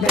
The